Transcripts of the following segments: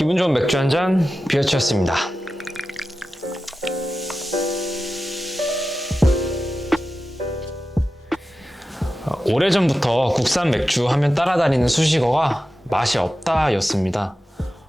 기분 좋은 맥주 한 잔 비어치였습니다. 어, 오래전부터 국산 맥주 하면 따라다니는 수식어가 맛이 없다 였습니다.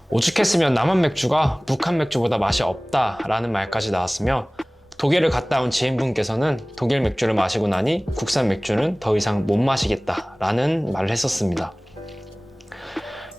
오죽했으면 남한 맥주가 북한 맥주보다 맛이 없다 라는 말까지 나왔으며 독일을 갔다 온 지인분께서는 독일 맥주를 마시고 나니 국산 맥주는 더 이상 못 마시겠다 라는 말을 했었습니다.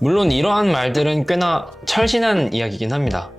물론 이러한 말들은 꽤나 철신한 이야기긴 합니다.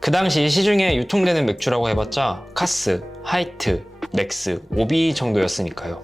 그 당시 시중에 유통되는 맥주라고 해봤자 카스, 하이트, 맥스, 오비 정도였으니까요.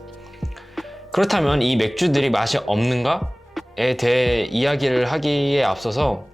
그렇다면 이 맥주들이 맛이 없는가에 대해 이야기를 하기에 앞서서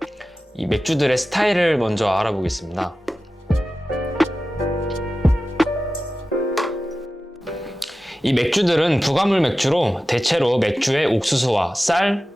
이 맥주들의 스타일을 먼저 알아보겠습니다. 이 맥주들은 부가물 맥주로 대체로 맥주에 옥수수와 쌀,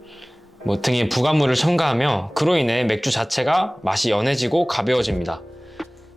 뭐 등의 부가물을 첨가하며 그로 인해 맥주 자체가 맛이 연해지고 가벼워집니다.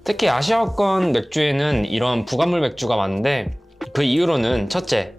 특히 아시아권 맥주에는 이런 부가물 맥주가 많은데 그 이유로는 첫째,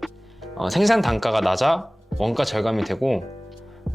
어, 생산 단가가 낮아 원가 절감이 되고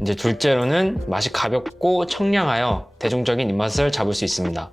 이제 둘째로는 맛이 가볍고 청량하여 대중적인 입맛을 잡을 수 있습니다.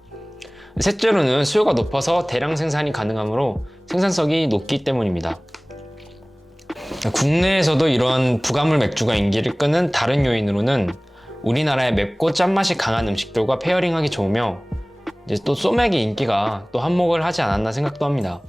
셋째로는 수요가 높아서 대량 생산이 가능하므로 생산성이 높기 때문입니다. 국내에서도 이러한 부가물 맥주가 인기를 끄는 다른 요인으로는 우리나라의 맵고 짠맛이 강한 음식들과 페어링하기 좋으며 이제 또 소맥의 인기가 또 한몫을 하지 않았나 생각도 합니다.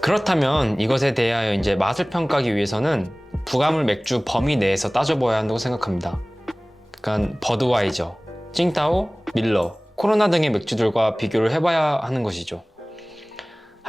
그렇다면 이것에 대하여 이제 맛을 평가하기 위해서는 부가물 맥주 범위 내에서 따져봐야 한다고 생각합니다. 그러니까 버드와이저, 찡따오, 밀러, 코로나 등의 맥주들과 비교를 해봐야 하는 것이죠.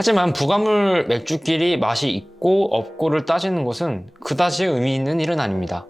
하지만 부가물 맥주끼리 맛이 있고 없고를 따지는 것은 그다지 의미 있는 일은 아닙니다.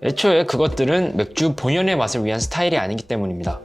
애초에 그것들은 맥주 본연의 맛을 위한 스타일이 아니기 때문입니다.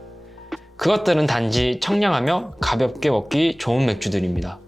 그것들은 단지 청량하며 가볍게 먹기 좋은 맥주들입니다.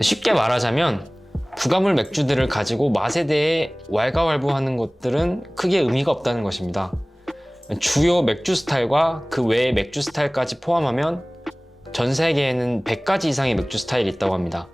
쉽게 말하자면 부가물 맥주들을 가지고 맛에 대해 왈가왈부하는 것들은 크게 의미가 없다는 것입니다. 주요 맥주 스타일과 그 외의 맥주 스타일까지 포함하면 전 세계에는 100가지 이상의 맥주 스타일이 있다고 합니다.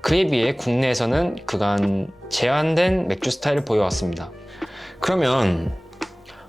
그에 비해 국내에서는 그간 제한된 맥주 스타일을 보여왔습니다. 그러면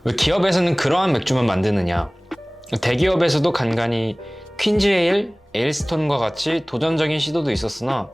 왜 기업에서는 그러한 맥주만 만드느냐? 대기업에서도 간간히 퀸즈 에일, 에일스톤과 같이 도전적인 시도도 있었으나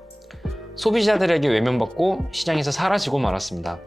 소비자들에게 외면받고 시장에서 사라지고 말았습니다.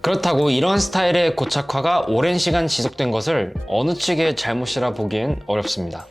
그렇다고 이런 스타일의 고착화가 오랜 시간 지속된 것을 어느 측의 잘못이라 보기엔 어렵습니다.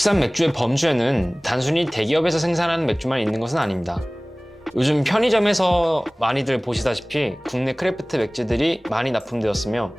국산 맥주의 범주에는 단순히 대기업에서 생산하는 맥주만 있는 것은 아닙니다. 요즘 편의점에서 많이들 보시다시피 국내 크래프트 맥주들이 많이 납품되었으며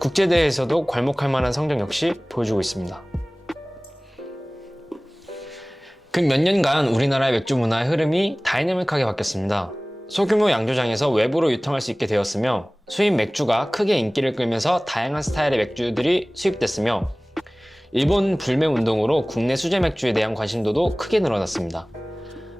국제대회에서도 괄목할 만한 성적 역시 보여주고 있습니다. 그 몇 년간 우리나라의 맥주 문화의 흐름이 다이내믹하게 바뀌었습니다. 소규모 양조장에서 외부로 유통할 수 있게 되었으며 수입 맥주가 크게 인기를 끌면서 다양한 스타일의 맥주들이 수입됐으며 일본 불매 운동으로 국내 수제 맥주에 대한 관심도도 크게 늘어났습니다.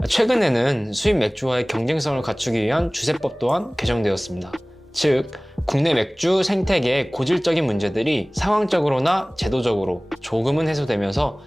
최근에는 수입 맥주와의 경쟁성을 갖추기 위한 주세법 또한 개정되었습니다. 즉, 국내 맥주 생태계의 고질적인 문제들이 상황적으로나 제도적으로 조금은 해소되면서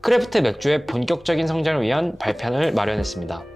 크래프트 맥주의 본격적인 성장을 위한 발판을 마련했습니다.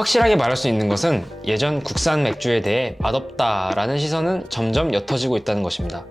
확실하게 말할 수 있는 것은 예전 국산 맥주에 대해 맛없다라는 시선은 점점 옅어지고 있다는 것입니다.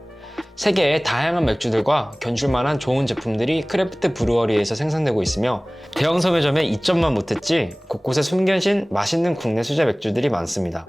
세계의 다양한 맥주들과 견줄만한 좋은 제품들이 크래프트 브루어리에서 생산되고 있으며 대형 소매점에 이점만 못했지 곳곳에 숨겨진 맛있는 국내 수제 맥주들이 많습니다.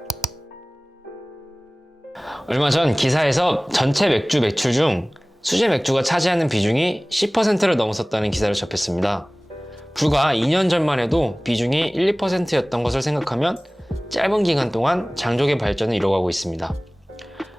얼마 전 기사에서 전체 맥주 매출 중 수제 맥주가 차지하는 비중이 10%를 넘어섰다는 기사를 접했습니다. 불과 2년 전만 해도 비중이 1, 2%였던 것을 생각하면 짧은 기간 동안 장족의 발전을 이뤄가고 있습니다.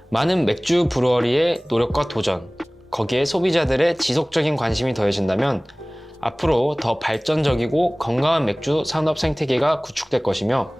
많은 맥주 브루어리의 노력과 도전, 거기에 소비자들의 지속적인 관심이 더해진다면 앞으로 더 발전적이고 건강한 맥주 산업 생태계가 구축될 것이며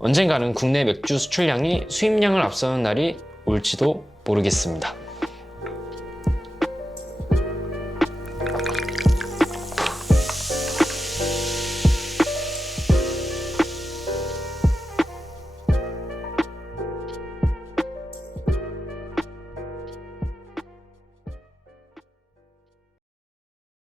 언젠가는 국내 맥주 수출량이 수입량을 앞서는 날이 올지도 모르겠습니다.